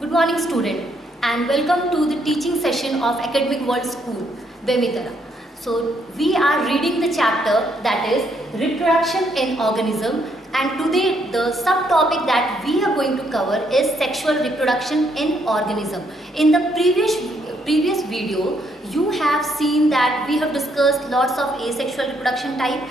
Good morning student and welcome to the teaching session of Academic World School, Bemetara. So we are reading the chapter that is reproduction in organism and today the subtopic that we are going to cover is sexual reproduction in organism. In the previous previous video you have seen that we have discussed lots of asexual reproduction type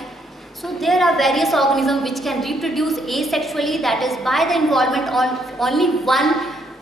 so there are various organisms which can reproduce asexually that is by the involvement of only one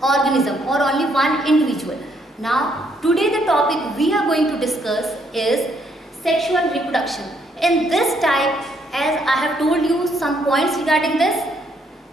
organism or only one individual. Now today the topic we are going to discuss is sexual reproduction. In this type as I have told you some points regarding this.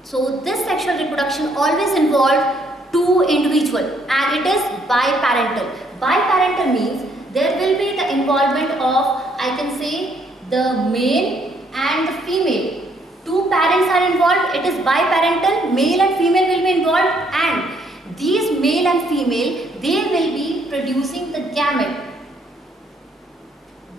So this sexual reproduction always involve two individual and it is biparental. Biparental means there will be the involvement of I can say the male and the female. Two parents are involved, it is biparental, male and female will be involved and these male and female, they will be producing the gamete.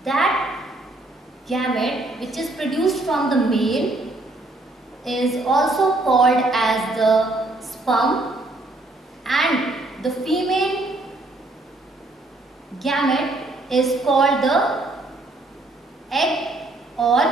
That gamete which is produced from the male is also called as the sperm and the female gamete is called the egg or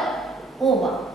ova.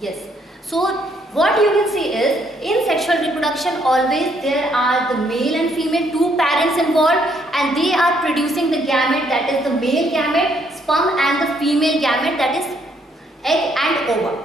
Yes. So what you can see is in sexual reproduction always there are the male and female two parents involved and they are producing the gamete that is the male gamete sperm and the female gamete that is egg and ova.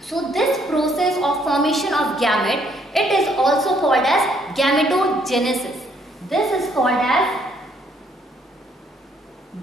So this process of formation of gamete it is also called as gametogenesis. This is called as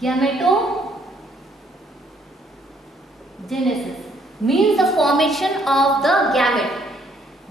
gametogenesis means the formation of the gamete.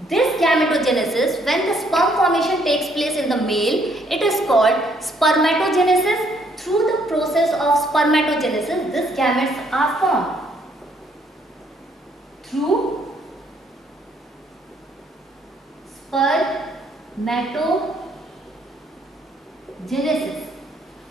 This gametogenesis, when the sperm formation takes place in the male, it is called spermatogenesis. Through the process of spermatogenesis, these gametes are formed. Through spermatogenesis.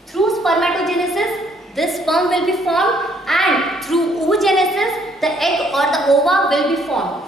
Through spermatogenesis, this sperm will be formed and through oogenesis, the egg or the ova will be formed.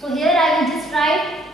So here I will just write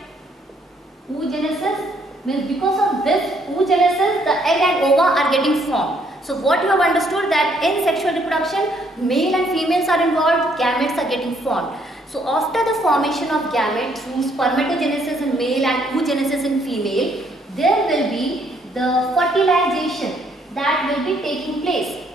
oogenesis means because of this oogenesis, the egg and ova are getting formed. So what you have understood that in sexual reproduction, male and females are involved, gametes are getting formed. So after the formation of gamete through spermatogenesis in male and oogenesis in female, there will be the fertilization that will be taking place.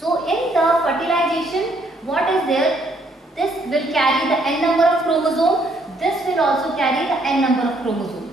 So in the fertilization, what is there? This will carry the n number of chromosome. This will also carry the n number of chromosome.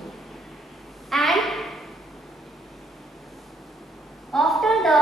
And after the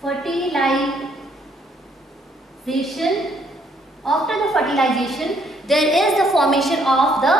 fertilization, after the fertilization, there is the formation of the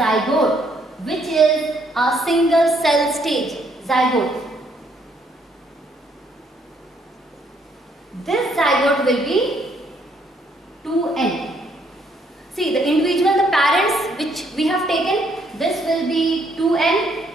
zygote, which is a single cell stage, zygote. This zygote will be 2n. See the individual, the parents which we have taken, this will be 2n.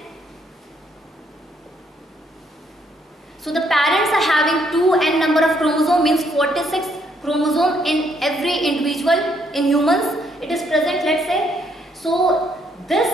So the parents are having 2n number of chromosome means 46 chromosome in every individual in humans. It is present let's say. So this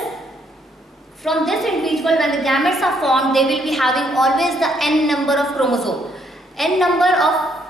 from this individual when the gametes are formed they will be having always the n number of chromosome. n number of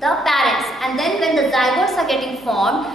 the parents and then when the zygotes are getting formed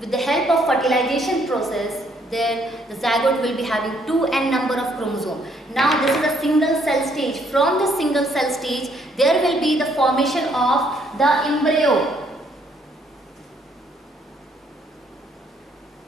with the help of fertilization process there the zygote will be having 2n number of chromosomes. Now this is a single cell stage. From the single cell stage there will be the formation of the embryo.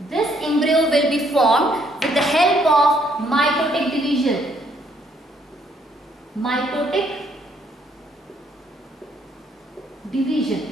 This embryo will be formed with the help of mitotic division. Mitotic division.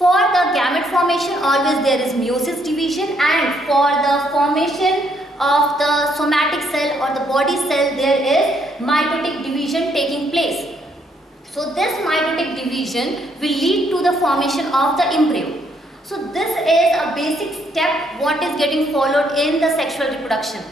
For the gamete formation always there is meiosis division and for the formation of the somatic cell or the body cell there is mitotic division taking place. So this mitotic division will lead to the formation of the embryo. So this is a basic step what is getting followed in the sexual reproduction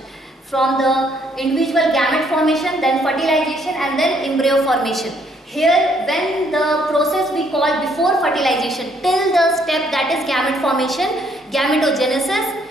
from the individual gamete formation then fertilization and then embryo formation. Here when the process we call before fertilization till the step that is gamete formation, gametogenesis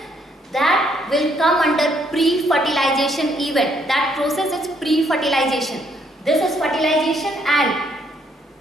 that will come under pre-fertilization event. That process is pre-fertilization. This is fertilization and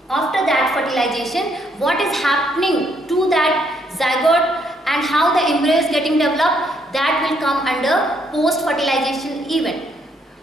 after that fertilization what is happening to that zygote and how the embryo is getting developed that will come under post-fertilization event.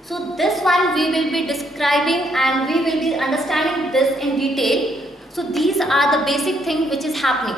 So this one we will be describing and we will be understanding this in detail. So these are the basic thing which is happening.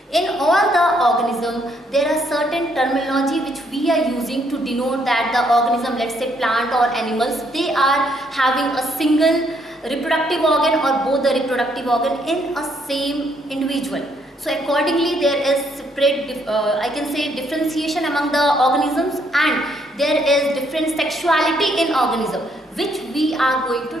In all the organism, there are certain terminology which we are using to denote that the organism, let's say plant or animals, they are having a single reproductive organ or both the reproductive organ in a same individual. So accordingly there is separate, uh, I can say differentiation among the organisms and there is different sexuality in organism which we are going to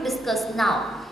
discuss now.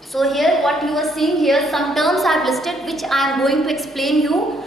So here what you are seeing here some terms are listed which I am going to explain you.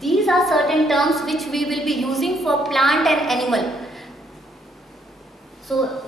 These are certain terms which we will be using for plant and animal. So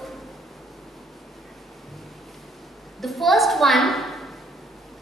the first one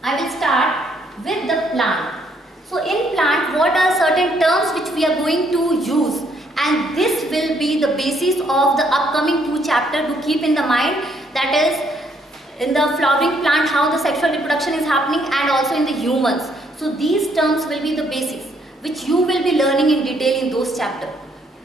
I will start with the plant. So in plant what are certain terms which we are going to use and this will be the basis of the upcoming two chapter to keep in the mind that is in the flowering plant how the sexual reproduction is happening and also in the humans. So these terms will be the basics which you will be learning in detail in those chapters.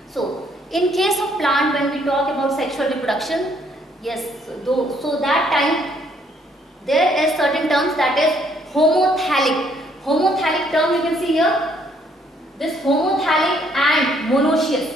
So in case of plant when we talk about sexual reproduction, yes, though, so that time there is certain terms that is homothallic. Homothallic term you can see here. This homothallic and monoecious.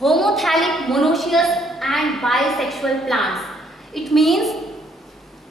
Homothallic, monoecious and bisexual plants. It means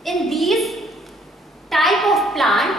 in these type of plant,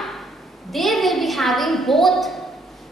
they will be having both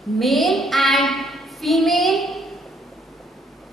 male and female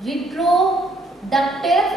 reproductive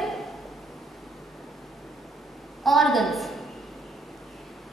organs.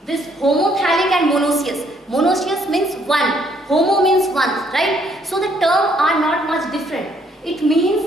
This homothallic and monoecious. Monoecious means one. Homo means one, right? So the term are not much different. It means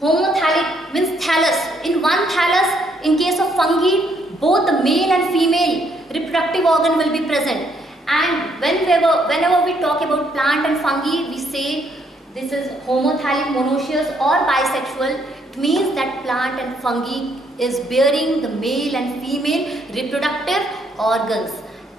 homothallic means thallus. In one thallus, in case of fungi, both the male and female reproductive organ will be present. And whenever, whenever we talk about plant and fungi, we say this is homothallic, monoecious or bisexual. It means that plant and fungi is bearing the male and female reproductive organs.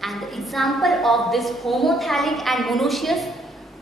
And the example of this homothallic and monoecious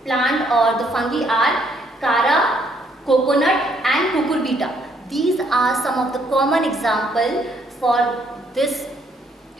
plant or the fungi are Chara, coconut and cucurbita. These are some of the common example for this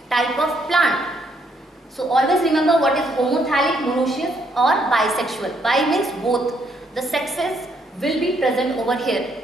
type of plant. So always remember what is homothallic, monoecious or bisexual. Bi means both. The sexes will be present over here.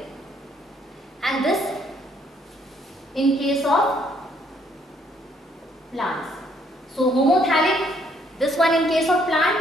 And this in case of plants. So homothallic, this one in case of plant.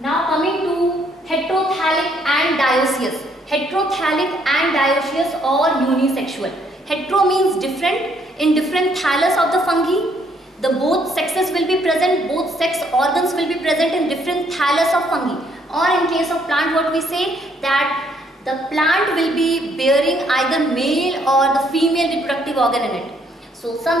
Now coming to heterothallic and dioecious. Heterothallic and dioecious or unisexual. Hetero means different in different thallus of the fungi. The both sexes will be present, both sex organs will be present in different thallus of fungi. Or in case of plant what we say that the plant will be bearing either male or the female reproductive organ in it. So some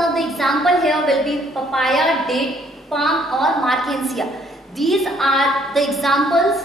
of the example here will be papaya, date, palm or marchantia. These are the examples.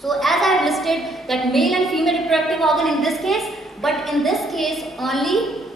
So as I have listed that male and female reproductive organ in this case, but in this case only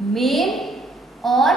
male or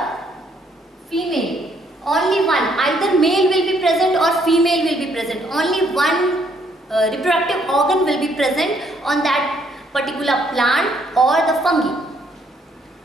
female. Only one, either male will be present or female will be present. Only one uh, reproductive organ will be present on that particular plant or the fungi.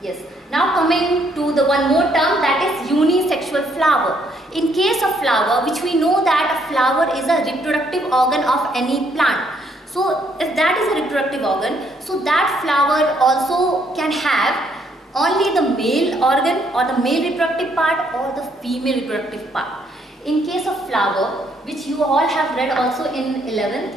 Yes. Now coming to the one more term that is unisexual flower. In case of flower, which we know that a flower is a reproductive organ of any plant. So if that is a reproductive organ, so that flower also can have only the male organ or the male reproductive part or the female reproductive part. In case of flower, which you all have read also in 11th,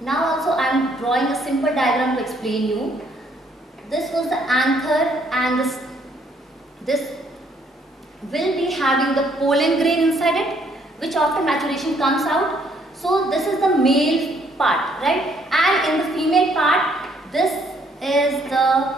now also I am drawing a simple diagram to explain you. This was the anther and this, this will be having the pollen grain inside it which after maturation comes out. So this is the male part, right? And in the female part, this is the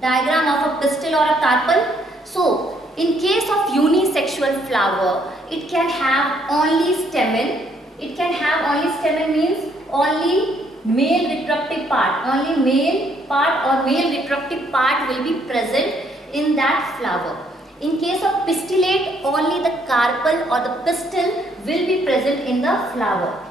diagram of a pistil or a carpel So, in case of unisexual flower, it can have only stamen. It can have only stamen means only male reproductive part. Only male part or male reproductive part will be present in that flower. In case of pistillate, only the carpel or the pistil will be present in the flower.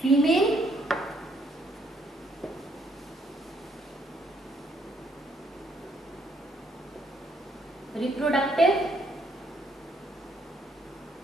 Female reproductive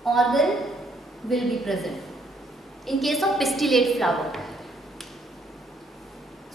organ will be present in case of pistillate flower.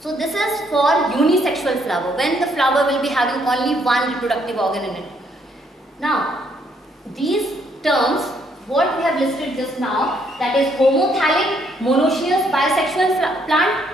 So this is for unisexual flower when the flower will be having only one reproductive organ in it. Now, these terms, what we have listed just now, that is homothallic, monoecious, bisexual plant,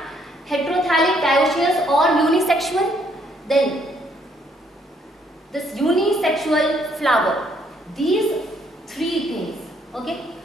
heterothallic, dioecious or unisexual. Then, this unisexual flower, these three things, okay,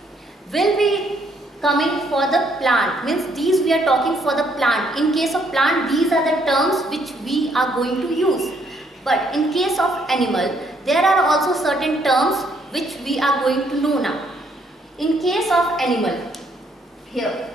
will be coming for the plant. Means these we are talking for the plant. In case of plant these are the terms which we are going to use. But in case of animal there are also certain terms which we are going to know now. In case of animal, here,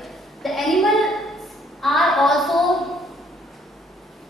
the animals are also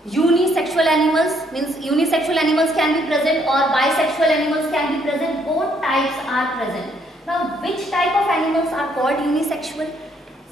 unisexual animals, means unisexual animals can be present or bisexual animals can be present, both types are present. Now, which type of animals are called unisexual?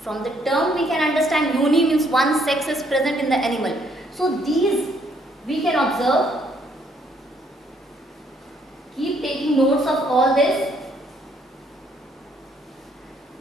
From the term we can understand uni means one sex is present in the animal. So, these we can observe Keep taking notes of all this.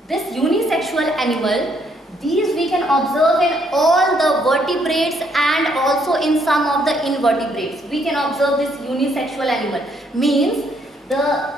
This unisexual animal, these we can observe in all the vertebrates and also in some of the invertebrates. We can observe this unisexual animal. Means the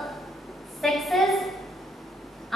sexes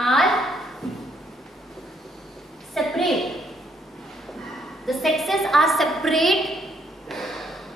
are separate. The sexes are separate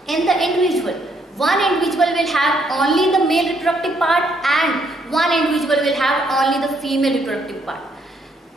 in the individual one individual will have only the male reproductive part and one individual will have only the female reproductive part.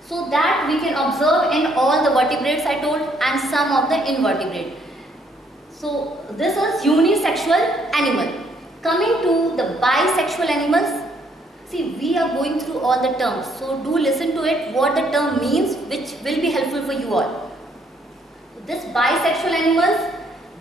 So that we can observe in all the vertebrates I told and some of the invertebrate. So this is unisexual animal. Coming to the bisexual animals, see we are going through all the terms. So do listen to it what the term means which will be helpful for you all. This bisexual animals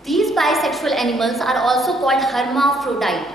these bisexual animals are also called hermaphrodite.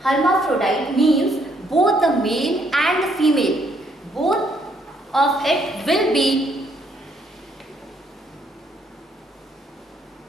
Hermaphrodite means both the male and the female. Both of it will be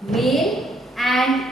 male and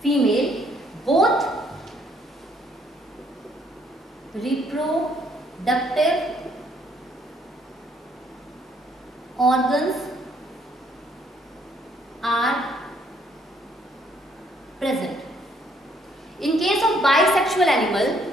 female. Both reproductive organs are present. In case of bisexual animal,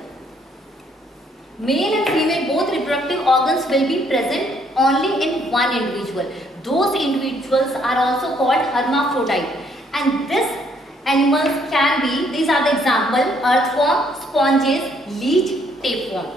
male and female both reproductive organs will be present only in one individual. Those individuals are also called hermaphrodite and this animals can be, these are the example, earthworm, sponges, leech, tapeworm.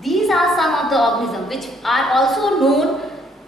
These are some of the organisms which are also known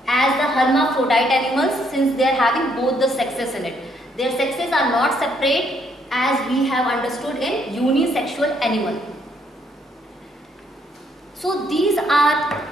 as the hermaphrodite animals since they are having both the sexes in it. Their sexes are not separate as we have understood in unisexual animal. So these are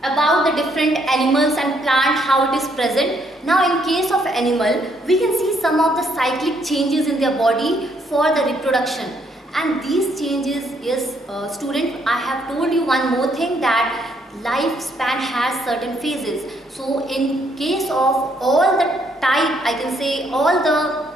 about the different animals and plant how it is present. Now in case of animal we can see some of the cyclic changes in their body for the reproduction and these changes is uh, student I have told you one more thing that lifespan has certain phases. So in case of all the type I can say all the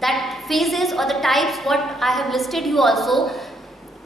that phases or the types what I have listed you also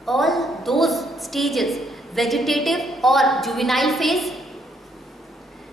all those stages vegetative or juvenile phase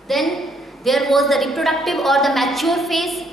then there was the reproductive or the mature phase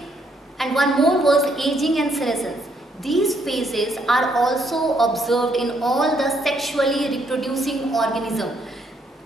and one more was aging and senescence these phases are also observed in all the sexually reproducing organism.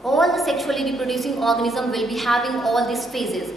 All the sexually reproducing organism will be having all these phases.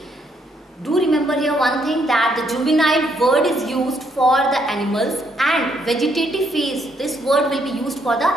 Do remember here one thing that the juvenile word is used for the animals and vegetative phase this word will be used for the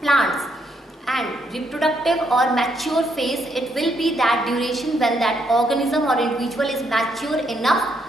plants. And reproductive or mature phase it will be that duration when that organism or individual is mature enough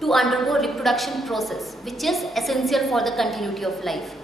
to undergo reproduction process which is essential for the continuity of life.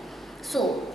So,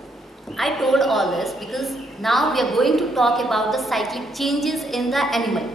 I told all this because now we are going to talk about the cyclic changes in the animal.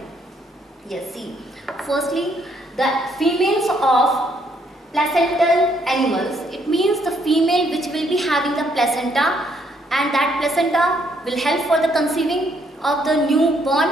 Yes, see. Firstly, the females of placental animals, it means the female which will be having the placenta and that placenta will help for the conceiving of the newborn.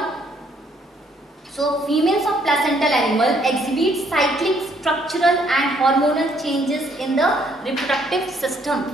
So, females of placental animal exhibit cyclic structural and hormonal changes in the reproductive system.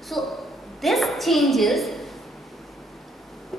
So, this changes,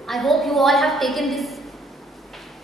I hope you all have taken this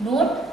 note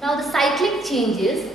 Now the cyclic changes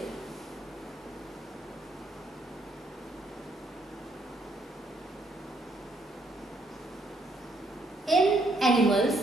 in animals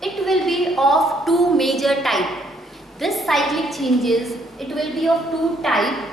it will be of two major type. This cyclic changes, it will be of two type.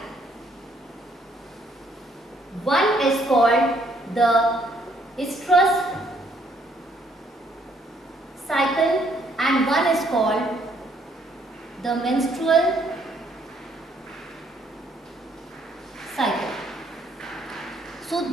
One is called the estrous cycle and one is called the menstrual cycle. So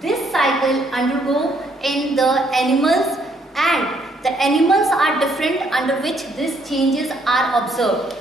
this cycle undergo in the animals and the animals are different under which these changes are observed.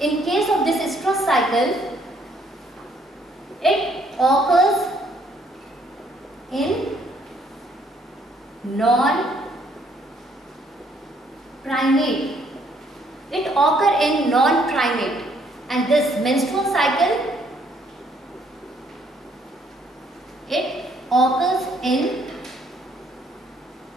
In case of this estrous cycle, it occurs in non-primate. It occur in non-primate and this menstrual cycle it occurs in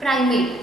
primate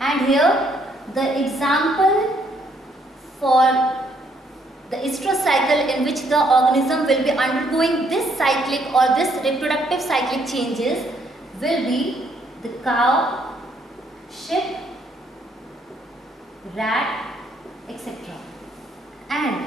and here the example for the estrous cycle in which the organism will be undergoing this cyclic or this reproductive cyclic changes will be the cow, sheep, rat, etc. And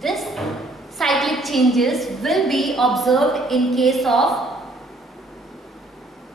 this cyclic changes will be observed in case of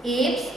apes,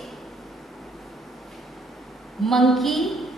monkey,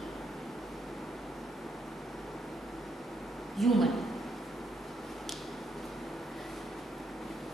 human.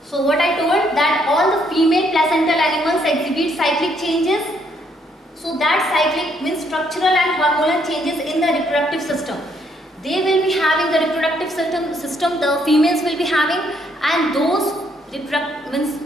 So what I told that all the female placental animals exhibit cyclic changes. So that cyclic means structural and hormonal changes in the reproductive system. They will be having the reproductive system, system the females will be having and those means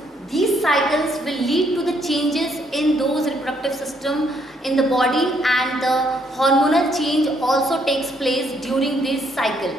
cycles will lead to the changes in those reproductive system in the body and the hormonal change also takes place during this cycle.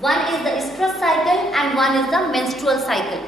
One is the estrous cycle and one is the menstrual cycle.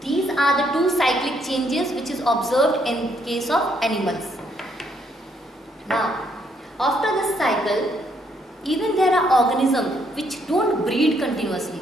These are the two cyclic changes which is observed in case of animals. Now, after this cycle, even there are organisms which don't breed continuously.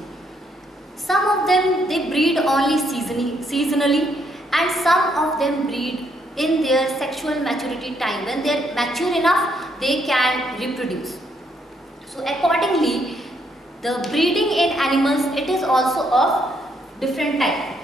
Them they breed only seasonally and some of them breed in their sexual maturity time. When they are mature enough, they can reproduce. So accordingly, the breeding in animals, it is also of different type.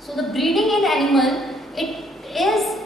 So the breeding in animal, it is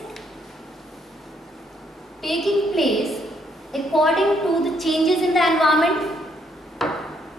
taking place according to the changes in the environment.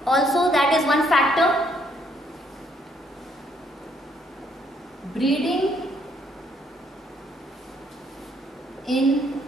Also that is one factor breeding in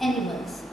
animals.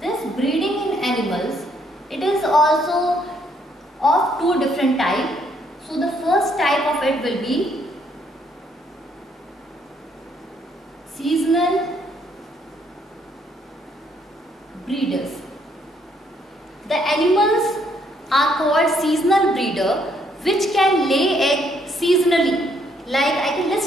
This breeding in animals, it is also of two different type. So the first type of it will be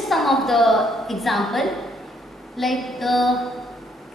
just some of the example like the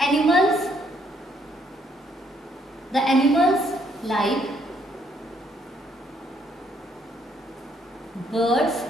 animals, the animals like birds,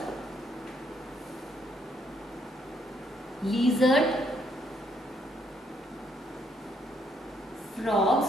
lizard, frogs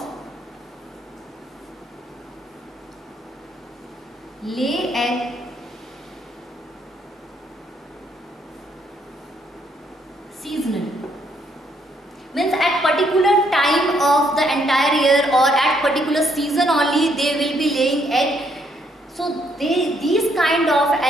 lay egg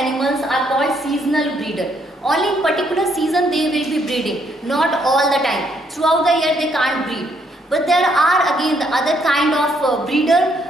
animals are called seasonal breeder only in particular season they will be breeding not all the time. Throughout the year they can't breed. But there are again the other kind of uh, breeder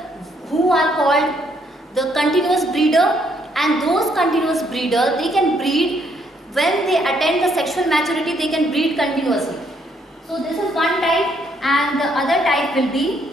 who are called the continuous breeder. And those continuous breeder they can breed when they attain the sexual maturity they can breed continuously. So this is one type and the other type will be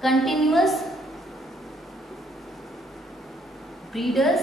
continuous breeders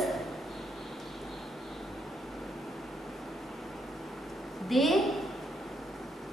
they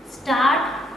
start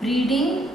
breeding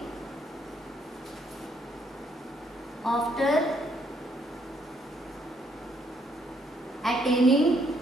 after attaining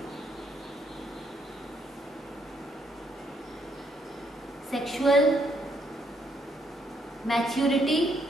sexual maturity.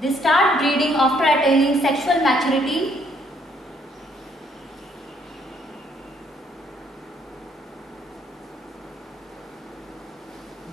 They start breeding after attaining sexual maturity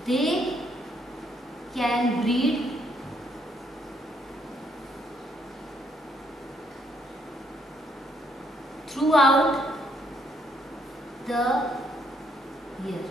they can breed throughout the year.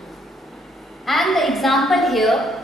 And the example here,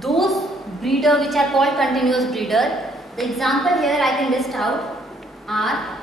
those breeder which are called continuous breeder, the example here I can list out are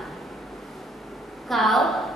cow,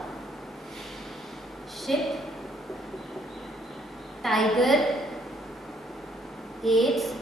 sheep, tiger, apes,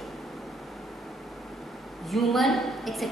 human, etc.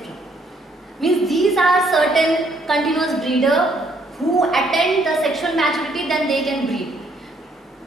Means these are certain continuous breeder who attain the sexual maturity then they can breed.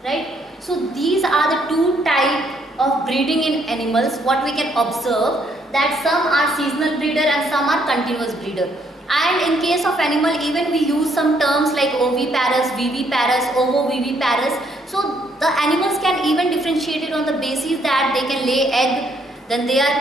Right? So these are the two type of breeding in animals what we can observe that some are seasonal breeder and some are continuous breeder. And in case of animal even we use some terms like oviparous, viviparous, ovoviviparous. So the animals can even differentiate it on the basis that they can lay egg, then they are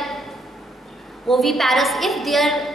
oviparous. If they are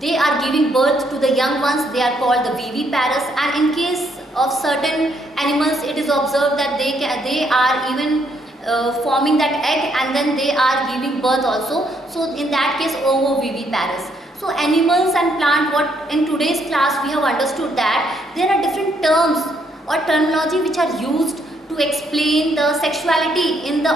they are giving birth to the young ones, they are called the viviparous. And in case of certain animals, it is observed that they can, they are even uh, forming that egg and then they are giving birth also. So in that case, ovoviviparous. So animals and plant, what in today's class we have understood that there are different terms or terminology which are used to explain the sexuality in the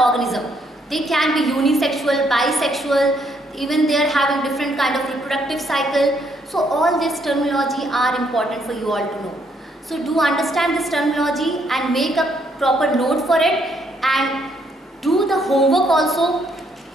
organism. They can be unisexual, bisexual, even they are having different kind of reproductive cycle. So all this terminology are important for you all to know. So do understand this terminology and make a proper note for it and do the homework also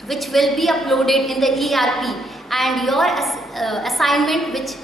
which will be uploaded in the ERP and your ass, uh, assignment which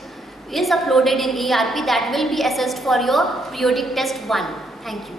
is uploaded in ERP that will be assessed for your periodic test 1. Thank you.